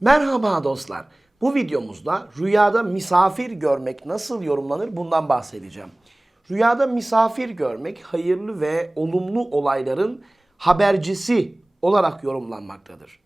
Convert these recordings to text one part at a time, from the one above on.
Merhaba dostlar. Bu videomuzda rüyada misafir görmek nasıl yorumlanır bundan bahsedeceğim. Rüyada misafir görmek hayırlı ve olumlu olayların habercisi olarak yorumlanmaktadır.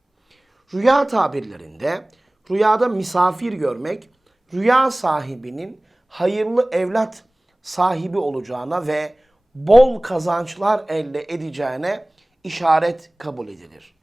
Rüya tabirlerinde rüyada misafir görmek rüya sahibinin hayırlı evlat sahibi olacağına ve bol kazançlar elde edeceğine işaret kabul edilir.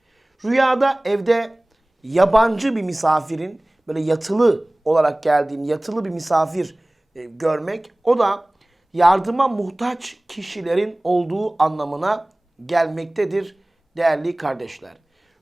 Rüyada evde yabancı bir misafirin böyle yatılı olarak geldiğini, yatılı bir misafir e, görmek o da yardıma muhtaç kişilerin olduğu anlamına gelmektedir değerli kardeşler.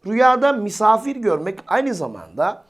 Rüyada misafir görmek aynı zamanda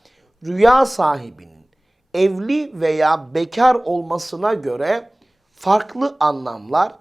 rüya sahibinin evli veya bekar olmasına göre farklı anlamlar,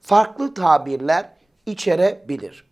farklı tabirler içerebilir.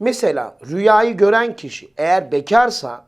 Mesela rüyayı gören kişi eğer bekarsa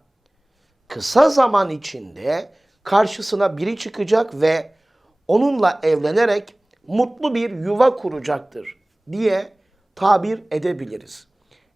kısa zaman içinde karşısına biri çıkacak ve onunla evlenerek mutlu bir yuva kuracaktır diye tabir edebiliriz.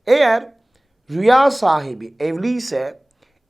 Eğer rüya sahibi evli ise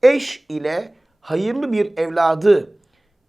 eş ile hayırlı bir evladı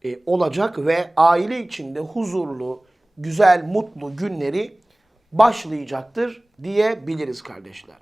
e, olacak ve aile içinde huzurlu, güzel, mutlu günleri başlayacaktır diyebiliriz kardeşler.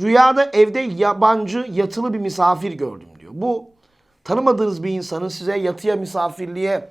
Rüyada evde yabancı yatılı bir misafir gördüm diyor. Bu tanımadığınız bir insanın size yatıya misafirliğe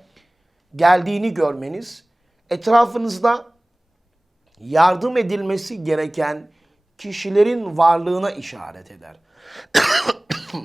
geldiğini görmeniz etrafınızda yardım edilmesi gereken kişilerin varlığına işaret eder.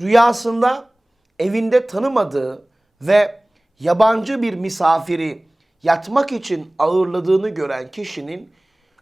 Rüyasında evinde tanımadığı ve yabancı bir misafiri yatmak için ağırladığını gören kişinin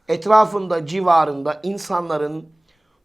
etrafında, civarında insanların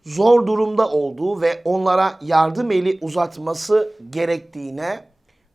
zor durumda olduğu ve onlara yardım eli uzatması gerektiğine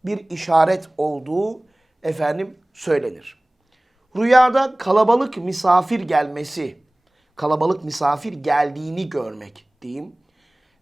bir işaret olduğu efendim söylenir. Rüyada kalabalık misafir gelmesi, kalabalık misafir geldiğini görmek diyeyim,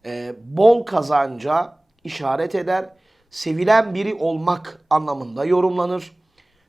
e, bol kazanca işaret eder, sevilen biri olmak anlamında yorumlanır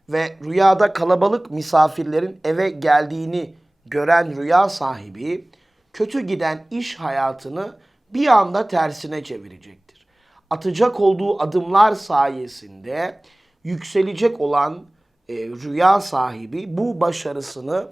ve rüyada kalabalık misafirlerin eve geldiğini gören rüya sahibi kötü giden iş hayatını bir anda tersine çevirecektir. Atacak olduğu adımlar sayesinde yükselecek olan e, rüya sahibi bu başarısını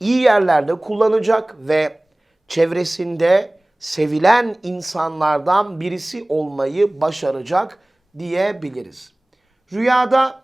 iyi yerlerde kullanacak ve çevresinde sevilen insanlardan birisi olmayı başaracak diyebiliriz. Rüyada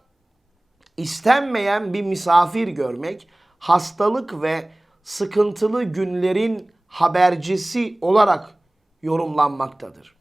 istenmeyen bir misafir görmek hastalık ve sıkıntılı günlerin habercisi olarak yorumlanmaktadır.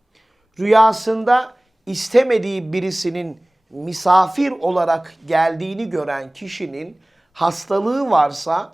Rüyasında istemediği birisinin misafir olarak geldiğini gören kişinin hastalığı varsa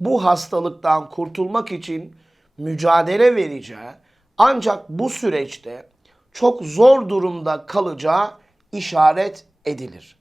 bu hastalıktan kurtulmak için mücadele vereceği ancak bu süreçte çok zor durumda kalacağı işaret edilir.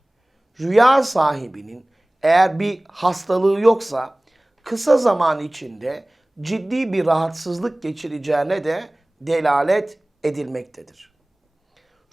Rüya sahibinin eğer bir hastalığı yoksa kısa zaman içinde ciddi bir rahatsızlık geçireceğine de delalet edilmektedir.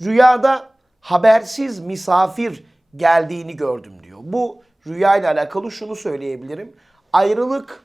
Rüyada habersiz misafir geldiğini gördüm diyor. Bu rüya ile alakalı şunu söyleyebilirim. Ayrılık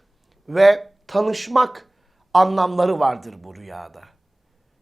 ve tanışmak anlamları vardır bu rüyada.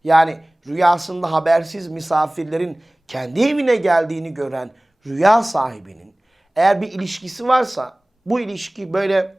Yani rüyasında habersiz misafirlerin kendi evine geldiğini gören rüya sahibinin eğer bir ilişkisi varsa bu ilişki böyle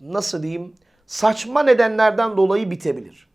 nasıl diyeyim saçma nedenlerden dolayı bitebilir.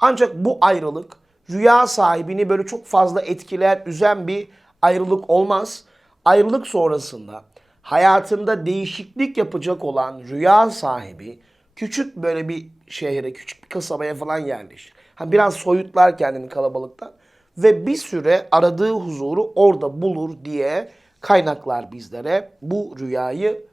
Ancak bu ayrılık rüya sahibini böyle çok fazla etkiler, üzen bir ayrılık olmaz. Ayrılık sonrasında hayatında değişiklik yapacak olan rüya sahibi küçük böyle bir şehre, küçük bir kasabaya falan yerleşir. Ha biraz soyutlar kendini kalabalıktan ve bir süre aradığı huzuru orada bulur diye kaynaklar bizlere bu rüyayı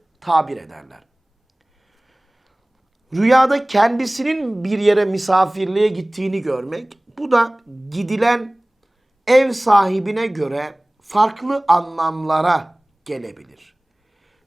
tabir ederler. Rüyada kendisinin bir yere misafirliğe gittiğini görmek, bu da gidilen ev sahibine göre farklı anlamlara gelebilir.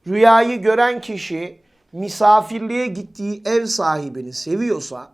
Rüyayı gören kişi misafirliğe gittiği ev sahibini seviyorsa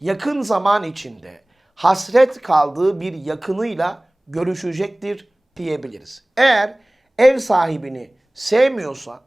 yakın zaman içinde hasret kaldığı bir yakınıyla görüşecektir diyebiliriz. Eğer ev sahibini sevmiyorsa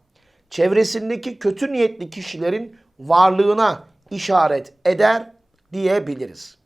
çevresindeki kötü niyetli kişilerin varlığına işaret eder diyebiliriz.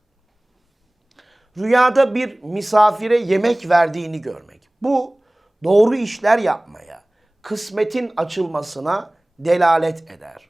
Rüyada bir misafire yemek verdiğini görmek. Bu doğru işler yapmaya, kısmetin açılmasına delalet eder.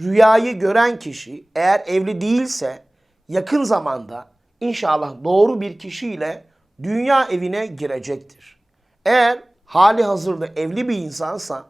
Rüyayı gören kişi eğer evli değilse yakın zamanda inşallah doğru bir kişiyle dünya evine girecektir. Eğer hali hazırda evli bir insansa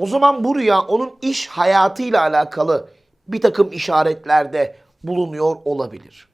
o zaman bu rüya onun iş hayatıyla alakalı bir takım işaretlerde bulunuyor olabilir.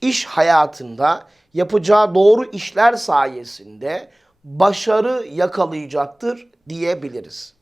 İş hayatında yapacağı doğru işler sayesinde başarı yakalayacaktır diyebiliriz.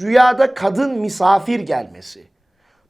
Rüyada kadın misafir gelmesi,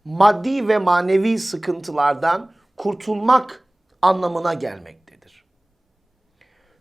maddi ve manevi sıkıntılardan kurtulmak anlamına gelmektedir.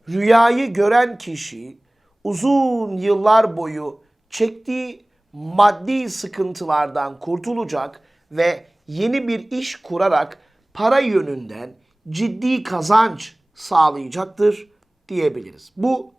Rüyayı gören kişi uzun yıllar boyu çektiği maddi sıkıntılardan kurtulacak ve yeni bir iş kurarak para yönünden ciddi kazanç sağlayacaktır diyebiliriz. Bu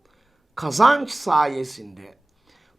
kazanç sayesinde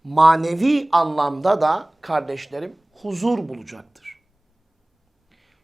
manevi anlamda da kardeşlerim huzur bulacaktır.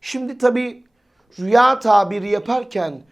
Şimdi tabi rüya tabiri yaparken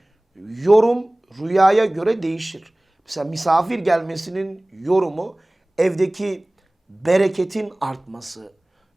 yorum rüyaya göre değişir. Mesela misafir gelmesinin yorumu evdeki bereketin artması,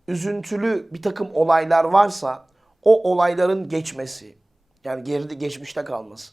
üzüntülü bir takım olaylar varsa o olayların geçmesi, yani geride geçmişte kalması.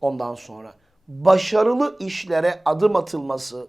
Ondan sonra başarılı işlere adım atılması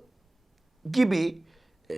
gibi e,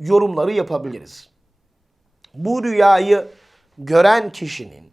yorumları yapabiliriz. Bu rüyayı gören kişinin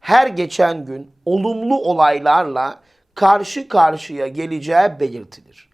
her geçen gün olumlu olaylarla karşı karşıya geleceği belirtilir.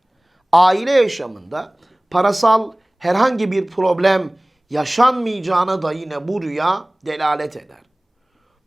Aile yaşamında parasal herhangi bir problem yaşanmayacağına da yine bu rüya delalet eder.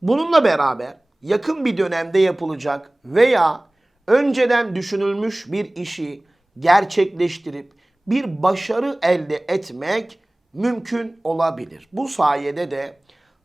Bununla beraber yakın bir dönemde yapılacak veya önceden düşünülmüş bir işi gerçekleştirip bir başarı elde etmek mümkün olabilir. Bu sayede de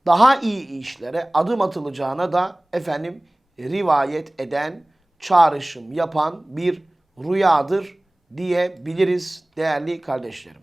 daha iyi işlere adım atılacağına da efendim rivayet eden, çağrışım yapan bir rüyadır diyebiliriz değerli kardeşlerim.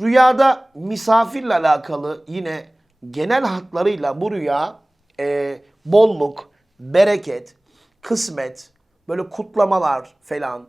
Rüyada misafirle alakalı yine genel hatlarıyla bu rüya e, bolluk, bereket, kısmet, böyle kutlamalar falan,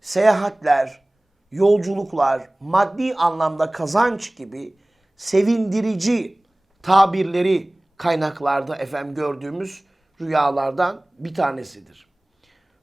seyahatler, yolculuklar, maddi anlamda kazanç gibi sevindirici tabirleri kaynaklarda efendim gördüğümüz rüyalardan bir tanesidir.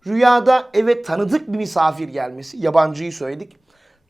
Rüyada evet tanıdık bir misafir gelmesi, yabancıyı söyledik.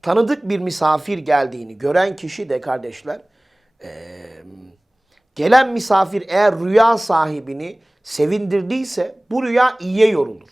Tanıdık bir misafir geldiğini gören kişi de kardeşler, eee, gelen misafir eğer rüya sahibini sevindirdiyse bu rüya iyiye yorulur.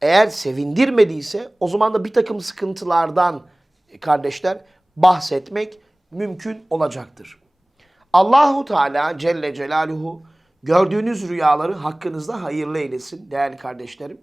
Eğer sevindirmediyse o zaman da bir takım sıkıntılardan e, kardeşler bahsetmek mümkün olacaktır. Allahu Teala Celle Celaluhu gördüğünüz rüyaları hakkınızda hayırlı eylesin değerli kardeşlerim.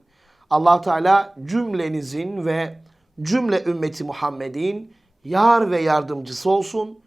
Allah Teala cümlenizin ve cümle ümmeti Muhammed'in yar ve yardımcısı olsun.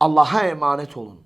Allah'a emanet olun.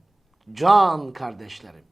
Can kardeşlerim.